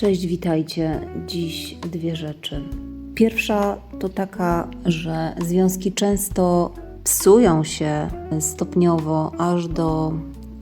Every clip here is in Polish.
Cześć, witajcie. Dziś dwie rzeczy. Pierwsza to taka, że związki często psują się stopniowo aż do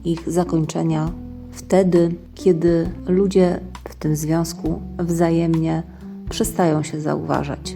ich zakończenia, wtedy, kiedy ludzie w tym związku wzajemnie przestają się zauważać.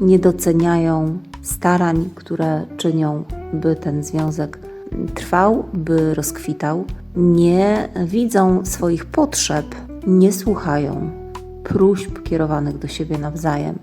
Nie doceniają starań, które czynią, by ten związek trwał, by rozkwitał. Nie widzą swoich potrzeb, nie słuchają próśb kierowanych do siebie nawzajem,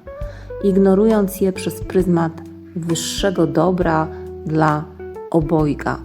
ignorując je przez pryzmat wyższego dobra dla obojga.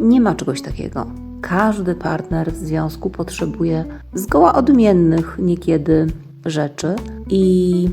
Nie ma czegoś takiego. Każdy partner w związku potrzebuje zgoła odmiennych niekiedy rzeczy i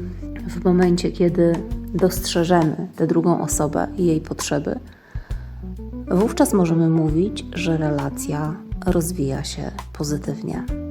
w momencie, kiedy dostrzeżemy tę drugą osobę i jej potrzeby, wówczas możemy mówić, że relacja rozwija się pozytywnie.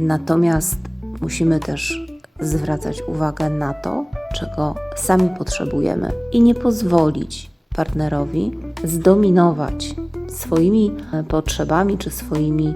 Natomiast musimy też zwracać uwagę na to, czego sami potrzebujemy i nie pozwolić partnerowi zdominować swoimi potrzebami czy swoimi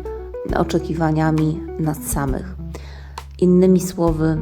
oczekiwaniami nas samych. Innymi słowy,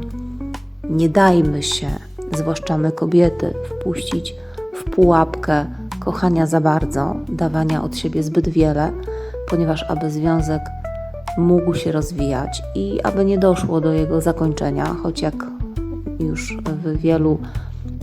nie dajmy się, zwłaszcza my kobiety, wpuścić w pułapkę kochania za bardzo, dawania od siebie zbyt wiele, ponieważ aby związek mógł się rozwijać i aby nie doszło do jego zakończenia, choć jak już w wielu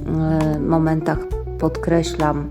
e, momentach podkreślam,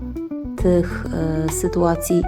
tych e, sytuacji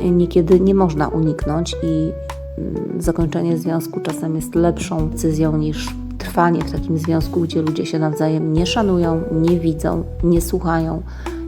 niekiedy nie można uniknąć i mm, zakończenie związku czasem jest lepszą decyzją niż trwanie w takim związku, gdzie ludzie się nawzajem nie szanują, nie widzą, nie słuchają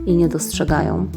i nie dostrzegają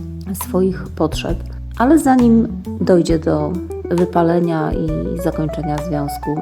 swoich potrzeb. Ale zanim dojdzie do wypalenia i zakończenia związku,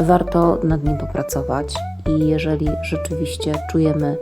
warto nad nim popracować. I jeżeli rzeczywiście czujemy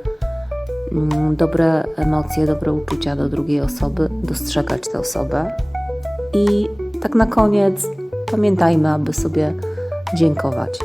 mm, dobre emocje, dobre uczucia do drugiej osoby, dostrzegać tę osobę. I tak na koniec pamiętajmy, aby sobie dziękować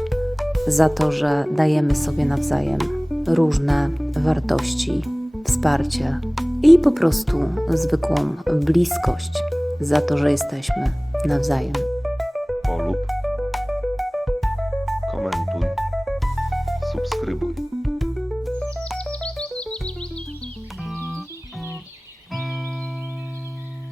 za to, że dajemy sobie nawzajem różne wartości, wsparcie i po prostu zwykłą bliskość, za to, że jesteśmy nawzajem.